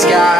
sky.